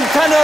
Mexicanos!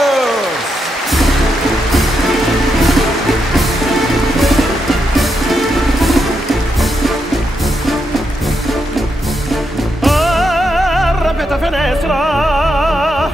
Arrapeta fenestra,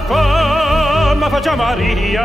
come faccia Maria,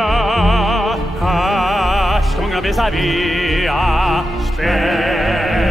a stronga besaria, spera.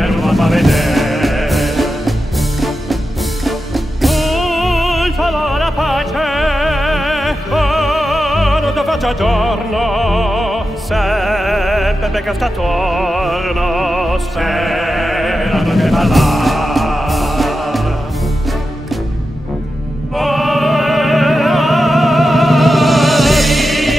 volta giorno sempre becca sta torno sera non è malata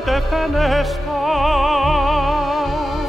de fenestra.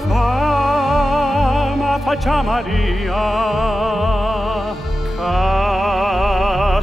Fama faccia Maria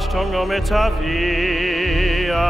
castrum nometa via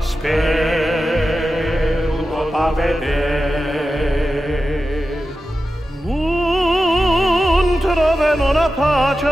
spero va vedere non trove non a pace.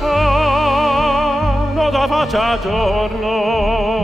Ah, non da faccia giorno.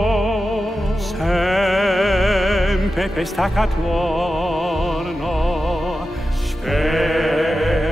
tempe pestacatorno spera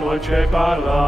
dolce parla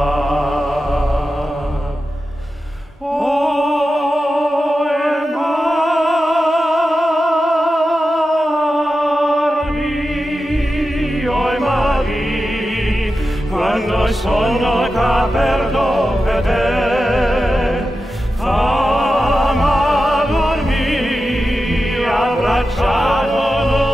o mar mio e mari quando sono caperto veder